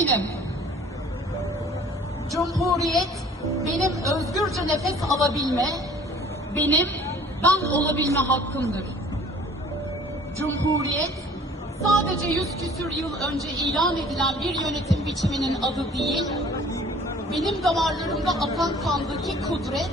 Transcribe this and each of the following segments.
eminim. Cumhuriyet benim özgürce nefes alabilme, benim ben olabilme hakkımdır. Cumhuriyet sadece yüz küsür yıl önce ilan edilen bir yönetim biçiminin adı değil, benim damarlarımda akan kandaki kudret,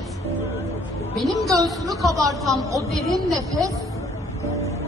benim göğsümü kabartan o derin nefes,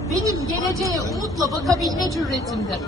benim geleceğe umutla bakabilme cüretimdir.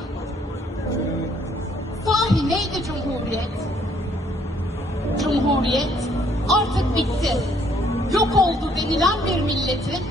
Cumhuriyet? Cumhuriyet artık bitti. Yok oldu denilen bir milletin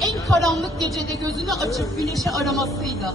en karanlık gecede gözünü açıp güneşi aramasıydı.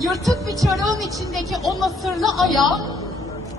Yırtık bir çarığın içindeki o nasırlı ayağı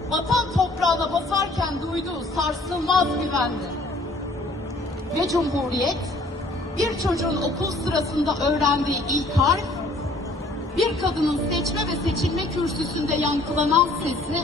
vatan toprağına basarken duyduğu sarsılmaz güvendi. Ve Cumhuriyet bir çocuğun okul sırasında öğrendiği ilk harf, bir kadının seçme ve seçilme kürsüsünde yankılanan sesi,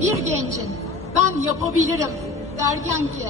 bir gencin ben yapabilirim derken ki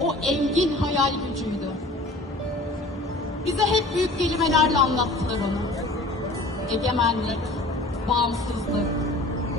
o engin hayal gücüydü. Bize hep büyük kelimelerle anlattılar onu. Egemenlik, bağımsızlık,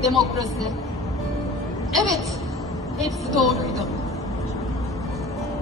demokrasi. Evet, hepsi doğruydu.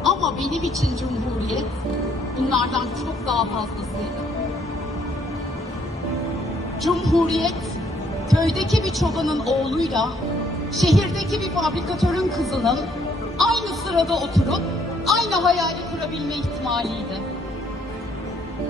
Ama benim için Cumhuriyet bunlardan çok daha fazlasıydı. Cumhuriyet köydeki bir çobanın oğluyla şehirdeki bir fabrikatörün kızının aynı sırada oturup aynı hayali kurabilme ihtimaliydi.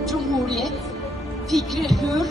Cumhuriyet fikri hür,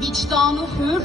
vicdanı hür,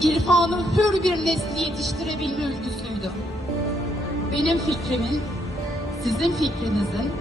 irfanı hür bir nesli yetiştirebilme ülküsüydü. Benim fikrimin, sizin fikrinizin,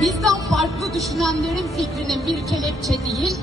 bizden farklı düşünenlerin fikrinin bir kelepçe değil,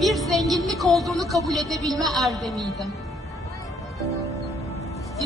bir zenginlik olduğunu kabul edebilme erdemiydi.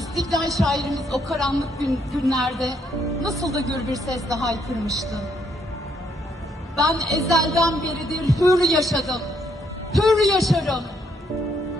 İstiklal şairimiz o karanlık gün, günlerde nasıl da gür bir sesle haykırmıştı. Ben ezelden beridir hür yaşadım, hür yaşarım.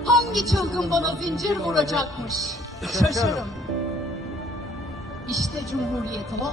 Hangi çılgın bana zincir vuracakmış? Şaşarım. İşte Cumhuriyet o,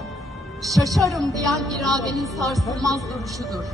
şaşarım diyen iradenin sarsılmaz duruşudur.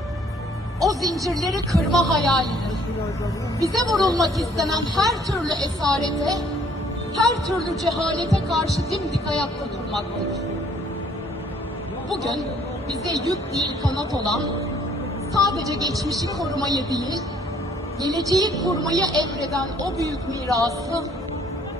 O zincirleri kırma hayalidir. Bize vurulmak istenen her türlü esarete, her türlü cehalete karşı dimdik ayakta durmaktır. Bugün bize yük değil kanat olan, sadece geçmişi korumayı değil, geleceği kurmayı emreden o büyük mirası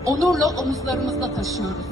onurla omuzlarımızda taşıyoruz.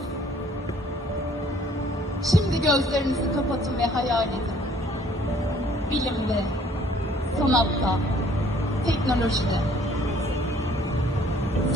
Şimdi gözlerinizi kapatın ve hayal edin. Bilimde, sanatta, teknolojide.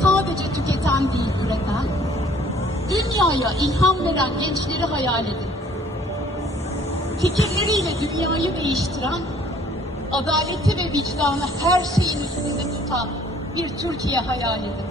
Sadece tüketen değil üreten, dünyaya ilham veren gençleri hayal edin. Fikirleriyle dünyayı değiştiren, adaleti ve vicdanı her şeyin üstünde tutan bir Türkiye hayal edin.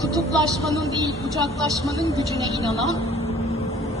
Kutuplaşmanın değil, kucaklaşmanın gücüne inanan,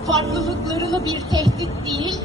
farklılıklarını bir tehdit değil,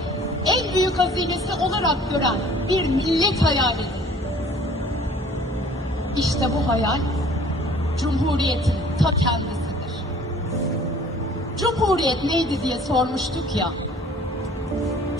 en büyük hazinesi olarak gören bir millet hayal edin. İşte bu hayal, Cumhuriyet'in ta kendisidir. Cumhuriyet neydi diye sormuştuk ya.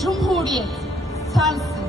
Cumhuriyet sensin.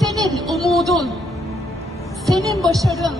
Senin umudun, senin başarın,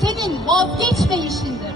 senin vazgeçmeyişindir.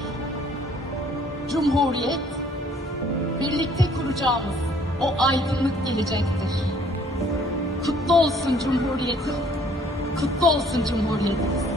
Cumhuriyet, birlikte kuracağımız o aydınlık gelecektir. Kutlu olsun Cumhuriyet'in, kutlu olsun Cumhuriyetimiz.